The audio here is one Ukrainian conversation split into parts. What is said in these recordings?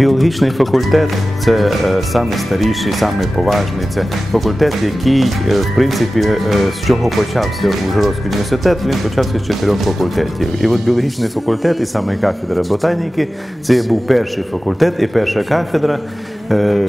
Біологічний факультет це е, саме старіший, саме поважний. Це факультет, який, е, в принципі, е, з чого почався Ужгородський університет. Він почався з чотирьох факультетів. І от біологічний факультет, і саме кафедра ботаніки, це був перший факультет і перша кафедра,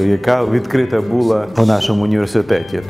яка відкрита була у нашому університеті.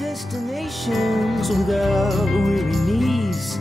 With easy destinations without weary knees.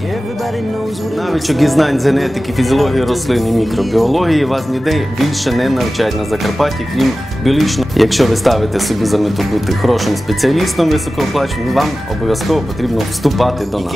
Everybody knows what it looks Навичок і знань генетики, фізіології рослин і мікробіології вас ніде більше не навчать на Закарпатті, крім біологічного. Якщо ви ставите собі за мету бути хорошим спеціалістом високооплаченим, вам обов'язково потрібно вступати до нас.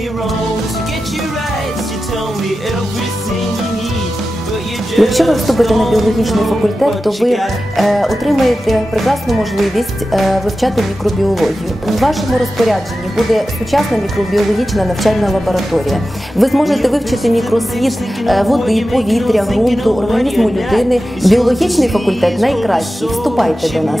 Якщо ви вступите на біологічний факультет, то ви е, отримаєте прекрасну можливість е, вивчати мікробіологію. У вашому розпорядженні буде сучасна мікробіологічна навчальна лабораторія. Ви зможете вивчити мікросвіт е, води, повітря, ґрунту, організму людини. Біологічний факультет найкращий. Вступайте до нас.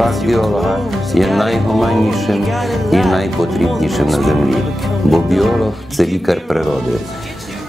Little біолога є найгуманнішим і найпотрібнішим на землі, бо біолог це лікар природи.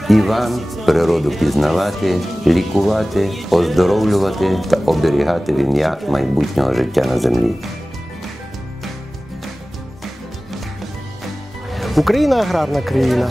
І вам природу пізнавати, лікувати, оздоровлювати та оберігати в ім'я майбутнього життя на землі. Україна аграрна країна.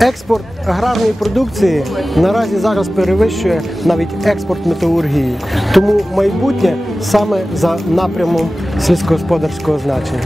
Експорт аграрної продукції наразі зараз перевищує навіть експорт металургії. Тому майбутнє саме за напрямом сільськогосподарського значення.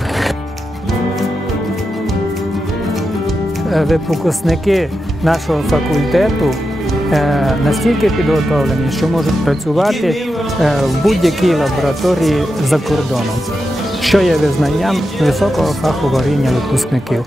Е, випускники нашого факультету е, настільки підготовлені, що можуть працювати е, в будь-якій лабораторії за кордоном, що є визнанням високого фахового рівня випускників.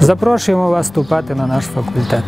Запрошуємо вас вступати на наш факультет.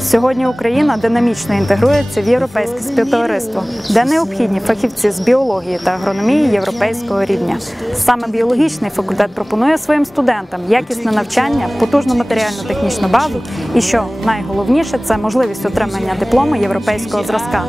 Сьогодні Україна динамічно інтегрується в європейське співтовариство, де необхідні фахівці з біології та агрономії європейського рівня. Саме біологічний факультет пропонує своїм студентам якісне навчання, потужну матеріально-технічну базу і, що найголовніше, це можливість отримання диплому європейського зразка.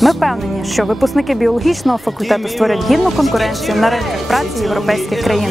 Ми впевнені, що випускники біологічного факультету створять гідну конкуренцію на ринках праці європейських країн.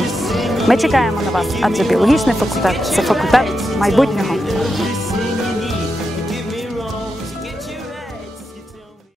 Ми чекаємо на вас, адже біологічний факультет це факультет майбутнього.